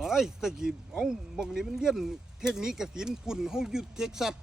ไปตะกี้เอาบางนี้มันเรียนเทคนิคกสินปุ่นเฮาอยู่เท็กซัส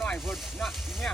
น้อยพุ่นเนาะเนี่ย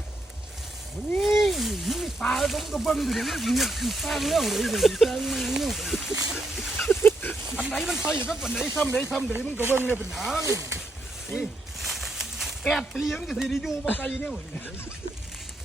นี่มีตาต้องกระเบิ่งอยู่นี่เนี่ยสร้างแล้วเลยเดี๋ยวสร้างมาเนี่ยอันไหนมันไปก็อันไหนซ้ำไหนซ้ำไหนมันก็เบิ่งเนี่ยเป็นหางนี่แปดปีมันก็สิได้อยู่บ่ไกลเนี่ยสวยสวย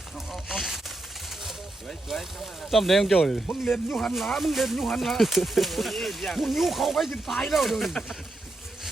เข้ามาแล้ว ต้มเด้ยงโจ้เลยมึงเล่นอยู่หันหลามึงเล่นอยู่หันหลามึงยูเขาไปจนตายแล้วเดี๋ยวนี้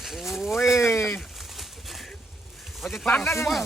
โอ้ยมันจะตันแล้วกูนะว่า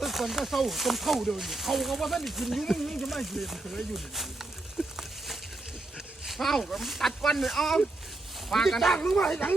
ตั้งแต่เศร้าจนเข้าเดี๋ยวนี้เขาก็ว่าท่านกินยู่มึงยังจะไม่เล่นเฉยอยู่นี่เอ้าก็ตัดก้อนเลยอ้อมมึวางงจะกันจ้างหรือว่าให้หยัง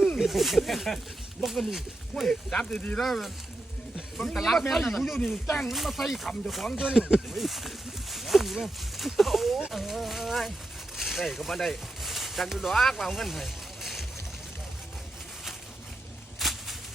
บอกกันนี่เว้ยจับดีๆแล้วมันตลาลาดแม่นอยู่น่ะอยู่นี่จ้างมันมาใส่คำเจ้าของเจ้านี่ย อาอยู่ไหมโอ้ยได้ก็บ่ได้จังดูดอกว่าเอาเงินให้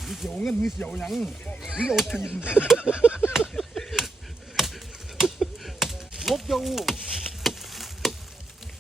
มีเสียวเงินมีเสียวหยังมีเอาตีนลบเจ้า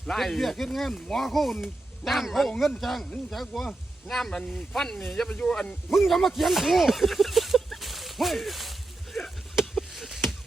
ไล่เฮ็ดเบี้ยเฮ็ดงานหมอเขาจ้างเขาเอาเงินจ้างมึงจ้างกว่าน้ำมันฟันนี่อย่าไปอยู่อันมึงอย่ามาเถียงกูเฮ้ย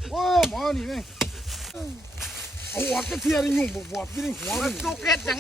โอ้หมอนี่ไง เอาออกจะเทียนี่ยุ่งบวบๆที่นี่หัวมัมันนสุกเฮ็ดจัง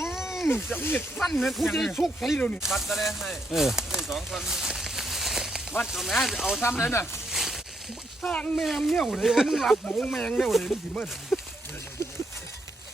จะมีดฟันเนี่ยผู้ผู้ใหญ่ใหญ่ชุกใส่เดี๋ยวนี้วัดก็ได้ให้เออ ได้สองคนวัดตัวแม่เอาซ้ำเลยน่ะสร้างแมงเนี่ยเลยว่ามึงรับหมูแมงเนี่ยเลยมึงสิเมื่อ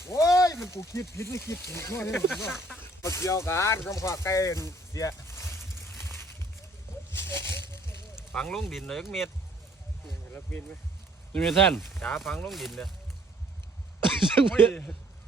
โอ้ยมันกูคิดผิดไม่คิดถูกเนาะเนี่ยเนาะมาเกี่ยวกันก็ขอไก่เสียฝังลงดินเลยเม็ดแล้วบินไหมนี่มีท่านจ๋าฝังลงดินเลย โอ้ย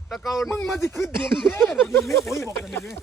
ตะเกามึงมาสิขึ้นดวงแท้เลยนี่เนี่ยโอ้ยบอกกันนี่เลย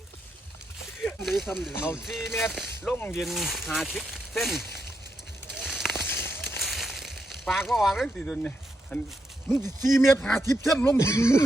เลยซ้ำเลยเอาสี่เมตรลงดินห้าสิบเส้นปลาก็ออกแล้วติดตัวนี่อันมึงสิสี่เมตรหาทิพย์เช่นลงหินมึง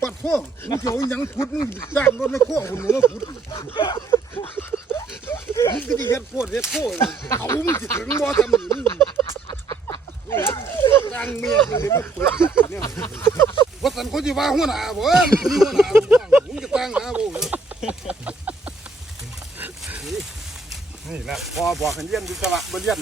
ปัดพวกมึงเกี่ยวอีหยังพุดมึงจ้างรถไม่ขั้วหุ่นหนูมาพุดมึงก็ดีเฮ็ดโคตรเฮ็ดโคตรเขามึงสิถึงบ่ทำนี่มึง จ้างเมียมึงเลยมาเปิดเนี่ยว่าสันเขาจะว่าหัวหน้าบ่มึงมีหัวหน้าบ่มึงจะตั้งหาบ่นี่แหละพอบอกให้เลี้ยนวิศวะบ่เลี้ยน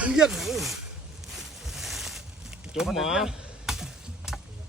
มึงเย็นหยังจมหมอ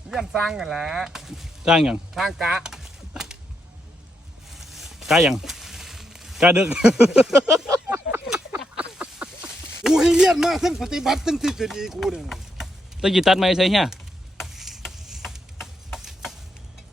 เลี้ยนสร้างกันแหละจ้างหยังสร้างกะกาหยังกาดึก กูให้เรียนมาทั้งปฏิบัติทั้งทฤษฎีกูเนี่ยตะกี้ตัดไม้ใช่เฮีย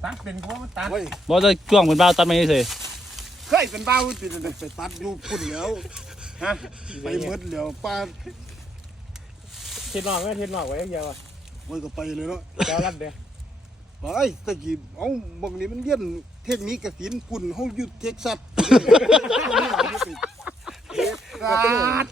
ตัดเป็นเพราะมันตัดเฮ้ยบ่จะจ้วงเป็นบ้าวตัดไม้เฉยเคยเป็นบ้าติดเลยไปตัดอยู่พุ่นแล้วฮะไปหมดแล้วป้าทิดนอกไหมทิดนอกไว้เยอะวะไว้ก็ไปเลยเนาะเจ้ารัดเด้ไปตะกี้เอาบางนี้มันเรียนเทคนิคกสินปุ่นเฮาอยู่เท็กซัส ตัด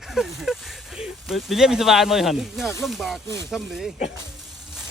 ไปไปเรียนวิศวะบ่หั่นยากลำบากนี่ซ้ำเลย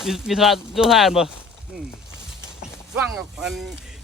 วิวิศวะโยธาบ่อืมฟังอัน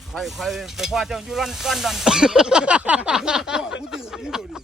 ใครใครไปพ่อเจ้าอยู่ร้อนร้อนดอนพ่อกูจะเห็นอยู่ดิ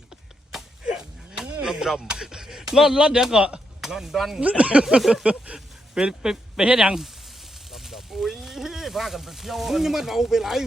ลมดมรถรถเดี๋ยวก็ร้อนดอนไปไปไปเฮ็ดหยังอุ้ยพากันไปเที่ยวมึงอยังมาเอาไปหลาย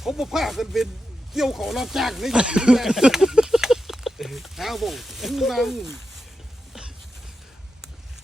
เขาบ่พากันเป็นเกี่ยวเขารับจ้างนี่ หาบ่มึงมามึง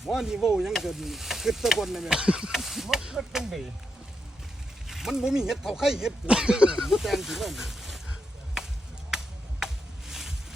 ว่านี่โว้ยังเกินคิดสักคนได้ไหมมันก็ต้องดีมันบ่มีเห็ดเท่าไข่เห็ดปวดเลยมันแตงถึงว่า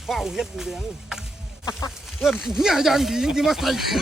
เฝ้าเห็ดเหลืองเอิ้นกูเหี้ยอย่างดียังที่มาใส่กู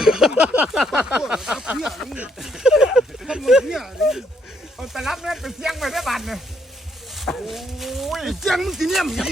เหี้ยมึงทำมึงเหี้ยนี่เอาแต่รับเม็ดไปเสี่ยงไปได้บัตรเนี่ยโอ้ยไอ้เจียงมึงสิเนี่ยมหยัง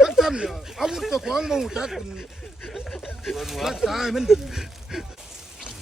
ทั้งจำเนี่ยอาวุธเจ้าของมึงจักมันรักษาให้มันดี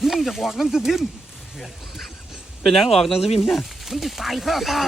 มึงจะบอกหนังสือพิมพ์ เป็นหยังออกหนังสือพิมพ์เฮียมันจะตายข้าตา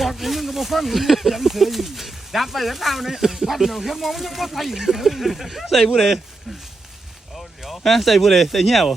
บอกอย่างนั้นก็มาฟังเสียงเฉยจับไปแล้วเท่านี้พัดเดียวเห็นมองมันยังมาใส่เฉยใส่ผู้ใดเอาเดี๋ยวฮะใส่ผู้ใดใส่เฮียบ่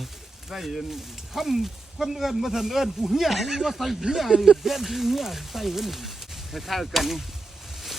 ได้ยินคำคนเอิ้นมาเถินเอิ้นผู้เหี้ยให้ว่าใส่เหี้ยเล่นที่เหี้ยใส่กัน เท่ากัน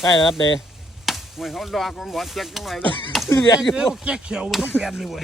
ใช่ครับเดหวยเขาดอกมันหมดเจ็กยังไงเลยเรียกอยู่เดี๋ยวแกเขียวมันต้องเปลี่ยนนี่เว้ย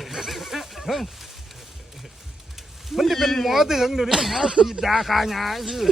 มันจะเป็นหมอถึงเดี๋ยวนี้มันหาฉีดยาคาหยาคือ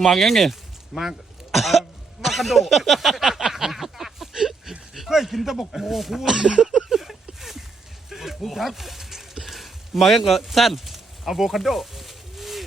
หมักยังเนี่ยมาเอ่อมากระโดดเคยกินแตะบกโบคูกูจักหมักยังก็สั้นอะโวคาโด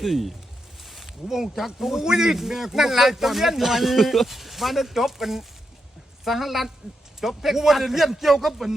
นี่ กูบ่รู้จักโอ้ยนี่แม่กูนั่นแหละบ่จะเคเรียนหน่อยมาได้จบเป็นสหรัฐจบเทคกูนิว่าคได้เรียนเกี่ยวกับเป็น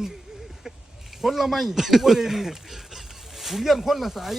คนละไม่กูว่าได้กูเรียนคนละสาย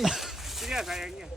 เนี่ยใส่อย่างเงี้ย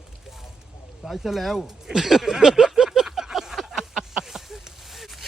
สายซะแล้ว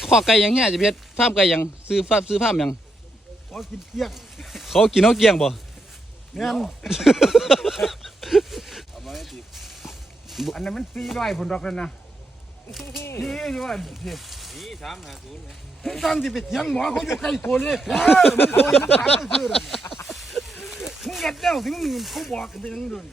ข้อไก่ยังเงี้ยจะเพชรฟาร์มไก่ยังซื้อฟาร์มซื้อฟาร์มยังขอกินเที่ยงเขากินเขาเกลี้ยงบ่แม่น อันนั้นมันสี่ร้อยผลดอกแล้วนะพี่อยู่ว่าพี่นี่สามห้าศูนย์ตั้งที่ไปเถียงหมอเขาอยู่ใกล้ตัวเลยเออมึงโอยมึงถามก็คือเลยมึงเห็ดแล้วถึงมึงเขาบอกกันไปยังเดิน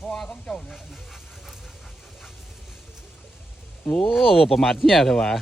พอของเจ้าเนี่ยโอ้บ่ประมาทเงี้ยเถอะวะ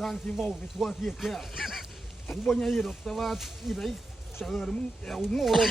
ทางที่เว่าไปทั่วที่เนี่ยกูบ่ใหญ่หรอกแต่ว่าอีไหนเจอแล้วมึงแอวโง่ลง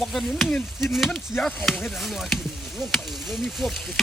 บอกกันนี่มันเงินกินนี่มันเสียเขาให้หนังเลยกินลงไปแล้วมีควบกิน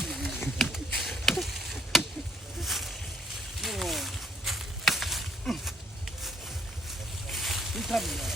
นี่ท่านเนี่ย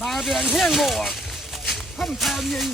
ตาแดงแห้งบ่ออกคำทานยัง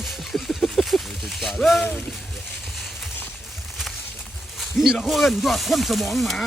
นี่ละเขาเอิ้นยอดคนสมองหมา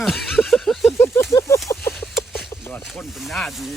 ยอดคนเป็นหน้าดี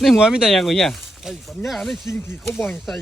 ในหัวมีแต่ยังกว่าเงี้ย ไอ้ปัญญาในสิ่งที่เขาบ่ให้ใส่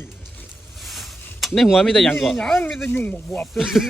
ในหัวมีแต่หยังก่อมีหยังมีแต่ยุ่งบวบๆเท่านี้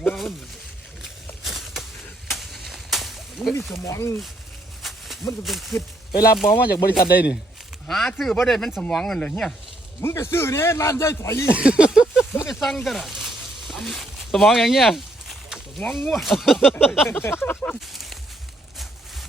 หัวมันมันมีสมองมันก็ต้องคิดไปรับบอกมาจากบริษัทใดนี่หาซื้อบ่ได้เป็นสมองกันเลยเฮียมึงไปซื้อเนี่ยร้านยายถอยมึงไปสั่งกันอะสมองอย่างเงี้ยสมองงัว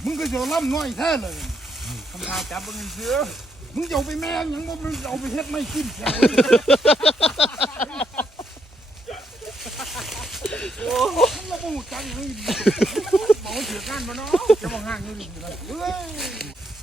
มึงก็จะเอาล่ำน้อยแท้เลย คำพาจับเงินซื้อมึงจะเอาไปแม่งยังบ่มึงเอาไปเฮ็ดไม่กินแถวมึงละบ่รู้จักหยังอีกบอกว่าถือก้านมาเนาะจะบอกห่างอยู่เลยเฮ้ย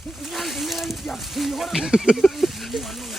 มึงงานไปแม่งหยับทีเขาได้มึงขี่นั่งขี่มันมึง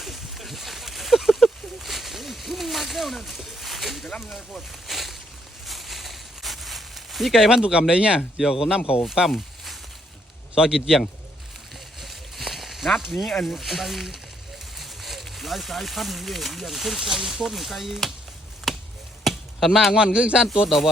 มึงมักแล้วนั่นกระลำเลยโคตรนี่ไก่พันธุกรรมใดเงี้ยเดี๋ยวเขานำเขาฟาร์มซอยกินเจียง นับนี้อันไก่หลายสายพันธุ์นี่อย่างเช่นไก่ต้นไก่ขันมางอนครึ่งสั้นตัวต่อบ่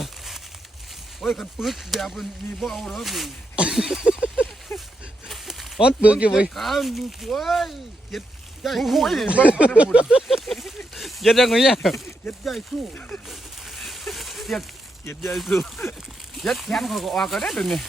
โอ้ยกันปึกแบบมันมีบ่เอาเหรอพี่อ้อนเปลือกอยู่เว้ยขามีป่วยเจ็ดใหญ่โอ้โหสู้เบิ่งเอาได้บุญเย็ดยังไงเนี่ยเจ็ดใหญ่สู้เย็ดใหญ่สุดยัดแขนเขาก็ออกก็ได้เป็นนี่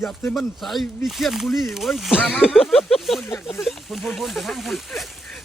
อย่าให้มันสายวิเชียนบุรีโอ้ยมามามามันอยากเห็นพุ่นพุ่นพุ่นไปทางพุ่น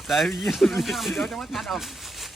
ตายยี่ทางๆเดี๋ยวจะมาตัดเอา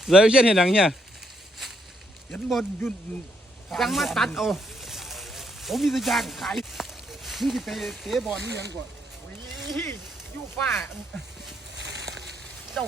เลยเช่นเห็นหนังเนี่ยเห็นบอลยุ่นยังมาตัดเอาผมมีแต่ยางขายมึงจะไปเตะบอลนี่ยังก่อนอุ้ยอยู่ฟ้าเจ้า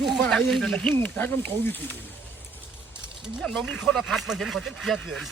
ยุ่งอะไรยังอีกมึงจักน้ำเขาอยู่สิเฮียนมันมีโทรทัศน์มาเห็นเขาจะเกลียดเกิน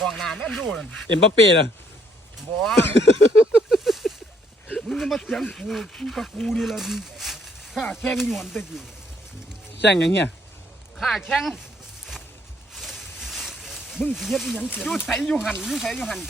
กองหน้าแม่นดูนั่นเอ็มบัปเป้นะบ่มึงจะมาเถียงกูกูกับกูนี่ละข้าแข่งอยู่หันตะกี้แช่งอย่างเงี้ยข้าแข้งมึงสิเฮ็ดอีหยังเสียอยู่ใสอยู่หันอยู่ใสอยู่หัน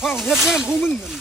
เฝ้าเฮ็ดงานของมึงนั่น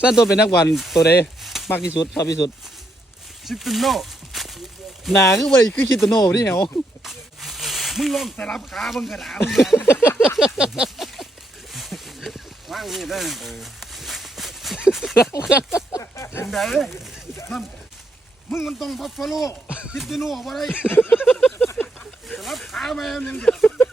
สั้นตัวเป็นนักบอลตัวใดมากที่สุดชอบที่สุดชิปตุโนหนาคือว่าคือคิดโตโน่ที่เหนียว มึงลองสลับขามึงกระดามึงว่างนี่ได้เป็นไดนั่นมึงมันต้องบัฟฟาโลคิดจะโน่บ่ได้สลับขาแม่งยังเดียว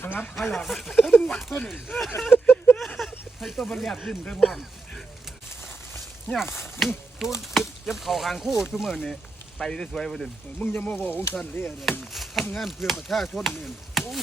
สลับขาหลังคนวัดเท่านั้นให้ตัวมันแลบยิ้มได้พร้อมเนี่ยตูเจ็บเข่าคางคู่ทุกมื้อนี่ ไปได้สวยบ่เด่นมึงจะมาบอกองค์สันเด้อทำงานเพื่อประชาชนนี่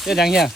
เฮ็ดหยังเงี้ย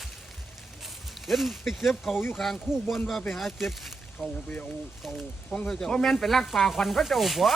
เห็นไปเก็บเขาอยู่ข้างคู่บนว่าไปหาเก็บเขาไปเอาเขาของเขาเจ้าบ่แม่นไปลักป่าควันเขาเจ้าบ่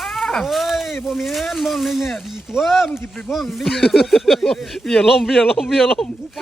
เฮ้ยบ่แม่นมองในแง่ดีตัวมึงสิไปมองในแง่ลบบ่ได้เด้เบี้ยล้มเบี้ยล้มเบี้ยล้มกูไป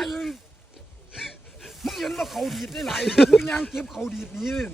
มึงเห็นว่าเขาดีดได้หลายมึงย่างเก็บเขาดีดหนี้เลย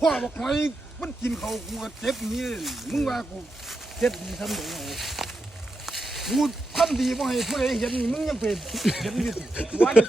พ่อบอกหอยมันกินเขากูก็เจ็บหนี้เลยมึงว่ากู เจ็บดีทำไมเอากูทำดีบ่ให้ผู้ใดเห็นนี่มึงยังเป็นเห็นอยู่สิหัวมึง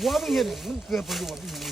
หัวมึงเห็นมันเกิดประโยชน์อีหยัง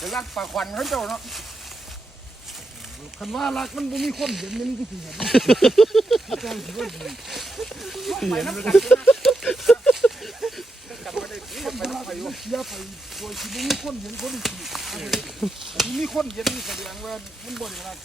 จะรักปลาควันเขาเจ้าเนาะคันว่ารักมันบ่มีคนเห็นมันก็สิเห็นแการสิว่าดีไปน้ำกันจำไม่ได้ที่ไปน้ำไปอยู่เสียไปโดยที่บ่มีคนเห็นคนสิมีคนเห็นแสดงว่ามันบ่ได้รัก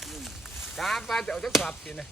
กาปลาจะเอาจักสอบกินนะ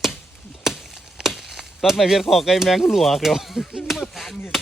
ตัดไม่เพียนขอไก่แมงก็หลัวเดียวกินมาถามเห็น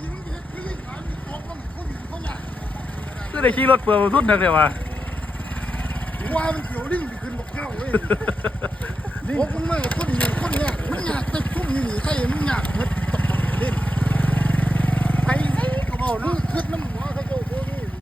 ยิงเห็ดคือถามตกน้ำคนเขาอยากคือได้ขี่รถเปลือกมาสุดนักเลยว่ะว่ามันเขียวลิ่งไปขึ้นบอกข้าวเว้ยพวกมันมาคนอยู่คนยากมันยากแต่ชุ่มอยู่นี่ใครมันยากเฮ็ดตบเล่นไปไหนก็เมามึเนาะงคิดน้ำ